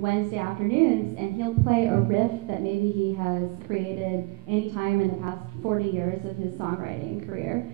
Wednesday afternoons, and he'll play a riff that maybe he has created any time in the past 40 years of his songwriting career.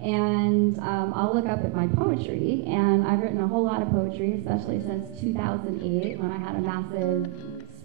And um, I'll look up at my poetry, and I've written a whole lot of poetry, especially since 2008 when I had a massive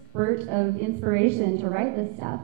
spurt of inspiration to write this stuff.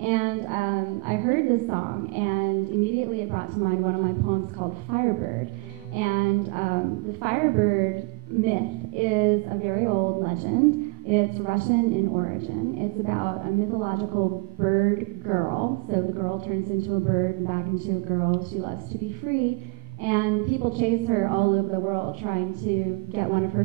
And um, I heard this song, and immediately it brought to mind one of my poems called Firebird. And um, the Firebird myth is a very old legend. It's Russian in origin. It's about a mythological bird girl. So the girl turns into a bird and back into a girl. She loves to be free. And people chase her all over the world trying to get one of her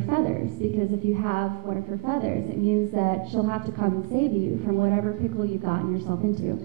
feathers because if you have one of her feathers, it means that she'll have to come and save you from whatever pickle you've gotten yourself into.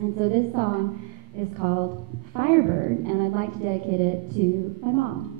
And so this song is called Firebird, and I'd like to dedicate it to my mom.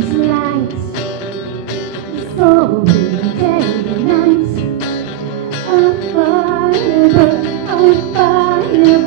these lights So day and night A fire burn, a fire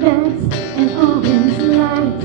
That's an orange light.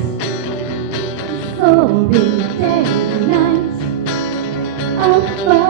Day and night A fire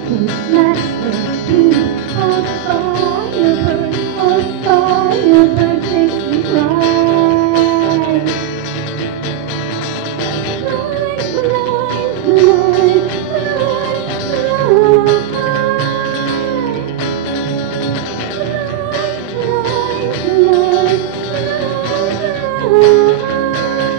Christmas.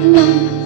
não.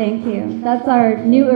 Thank you. That's our new